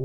All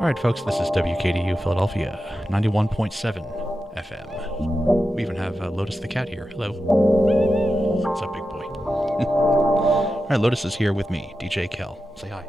right, folks, this is WKDU Philadelphia, 91.7 FM. We even have uh, Lotus the cat here. Hello. What's up, big boy? All right, Lotus is here with me, DJ Kel. Say hi.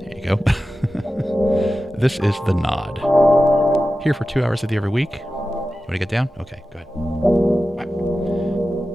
There you go. this is The Nod. Here for two hours of the every week. Want to get down? Okay, go ahead.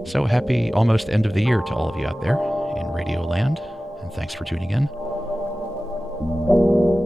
So happy almost end of the year to all of you out there in Radio Land, and thanks for tuning in.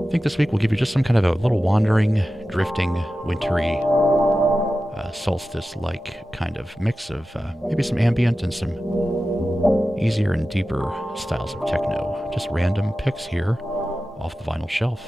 I think this week we'll give you just some kind of a little wandering, drifting, wintry, uh, solstice like kind of mix of uh, maybe some ambient and some easier and deeper styles of techno. Just random picks here off the vinyl shelf.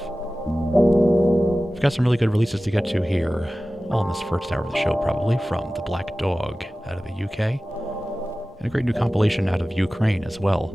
We've got some really good releases to get to here, all in this first hour of the show, probably, from The Black Dog out of the UK, and a great new compilation out of Ukraine as well.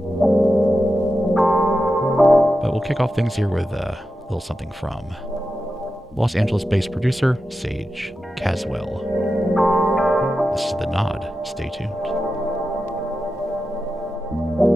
But we'll kick off things here with a little something from Los Angeles based producer Sage Caswell. This is The Nod. Stay tuned.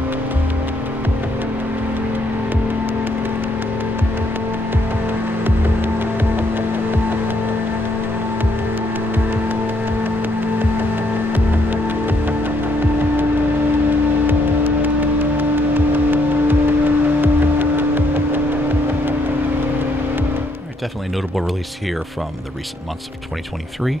Definitely a notable release here from the recent months of 2023.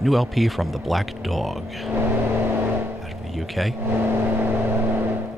New LP from The Black Dog out of the UK.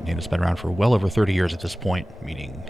Name has been around for well over 30 years at this point, meaning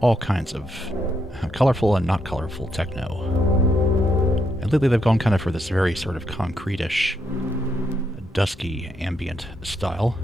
all kinds of uh, colorful and not colorful techno. And lately they've gone kind of for this very sort of concrete-ish, dusky ambient style.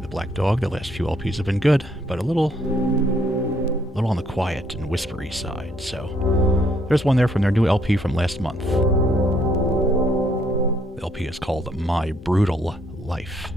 The Black Dog, the last few LPs have been good, but a little, little on the quiet and whispery side. So there's one there from their new LP from last month. The LP is called My Brutal Life.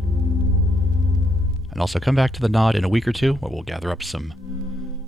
And also come back to the nod in a week or two where we'll gather up some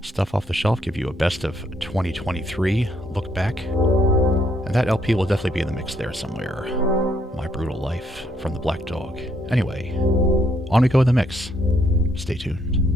stuff off the shelf, give you a best of 2023 look back. And that LP will definitely be in the mix there somewhere. My Brutal Life from the Black Dog. Anyway, on we go in the mix. Stay tuned.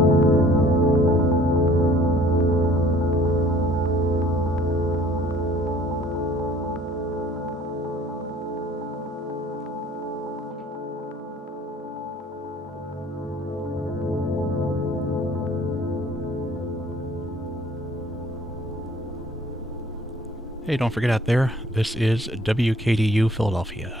Don't forget out there, this is WKDU Philadelphia,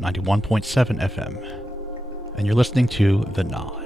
91.7 FM, and you're listening to The Nod.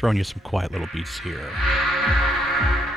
Throwing you some quiet little beats here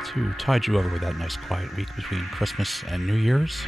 to tide you over with that nice quiet week between Christmas and New Year's.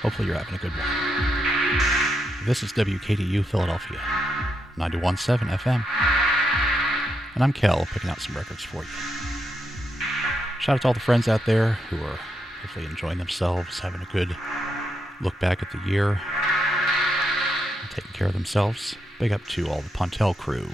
Hopefully, you're having a good one. This is WKDU Philadelphia, 917 FM. And I'm Kel, picking out some records for you. Shout out to all the friends out there who are hopefully enjoying themselves, having a good look back at the year, taking care of themselves. Big up to all the Pontel crew,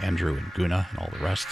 Andrew and Guna and all the rest.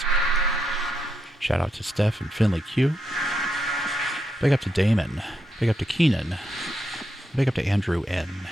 Shout out to Steph and Finley Q. Big up to Damon. Big up to Keenan. Big up to Andrew N.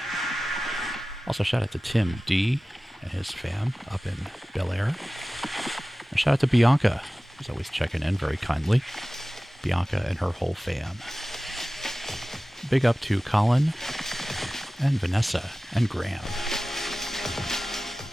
Also, shout out to Tim D and his fam up in Bel Air. And shout out to Bianca, who's always checking in very kindly. Bianca and her whole fam. Big up to Colin and Vanessa and Graham.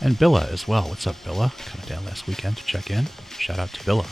And Billa as well. What's up, Billa? Coming down last weekend to check in. Shout out to Billa.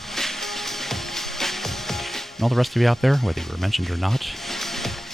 And all the rest of you out there, whether you were mentioned or not,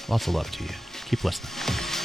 lots of love to you. Keep listening.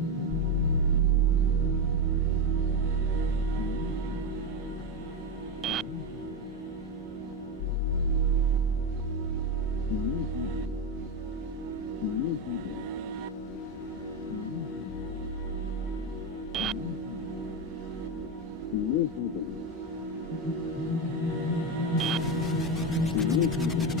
Thank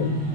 you.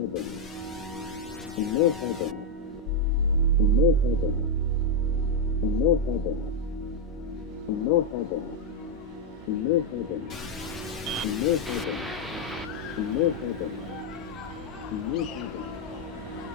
heaven, and no heaven, and no heaven, and no heaven, and no heaven, and no heaven, and no heaven, and no heaven, and no heaven,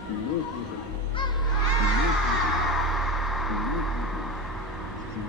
and no heaven.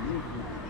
Thank you.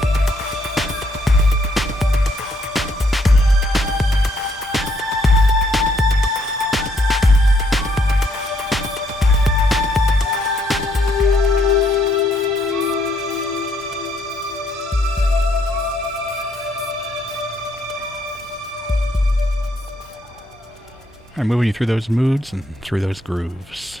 Through those moods and through those grooves.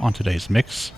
On today's mix,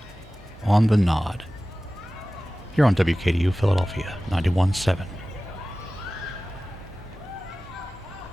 on the nod. Here on WKDU Philadelphia 917.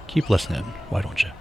Keep listening, why don't you?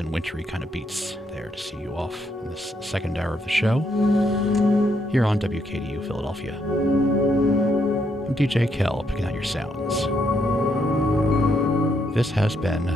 And wintry kind of beats there to see you off in this second hour of the show here on WKDU Philadelphia. I'm DJ Kel picking out your sounds. This has been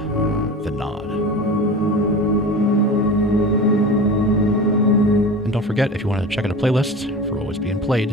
The Nod. And don't forget, if you want to check out a playlist for what was being played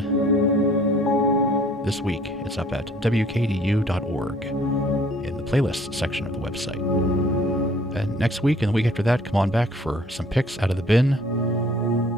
this week, it's up at wkdu.org in the playlist section of the website. And next week and the week after that, come on back for some picks out of the bin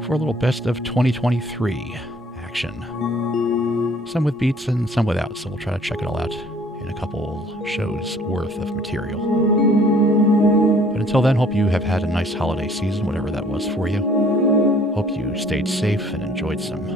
for a little best of 2023 action. Some with beats and some without, so we'll try to check it all out in a couple shows worth of material. But until then, hope you have had a nice holiday season, whatever that was for you. Hope you stayed safe and enjoyed some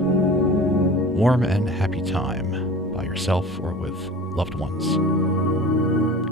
warm and happy time by yourself or with loved ones.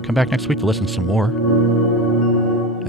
Come back next week to listen some more.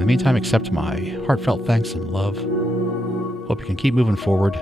Meantime, accept my heartfelt thanks and love. Hope you can keep moving forward.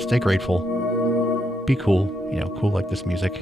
Stay grateful. Be cool, you know, cool like this music.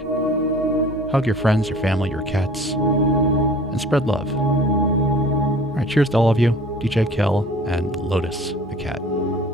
Hug your friends, your family, your cats, and spread love. All right, cheers to all of you, DJ Kel and Lotus the cat.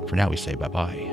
For now, we say bye bye.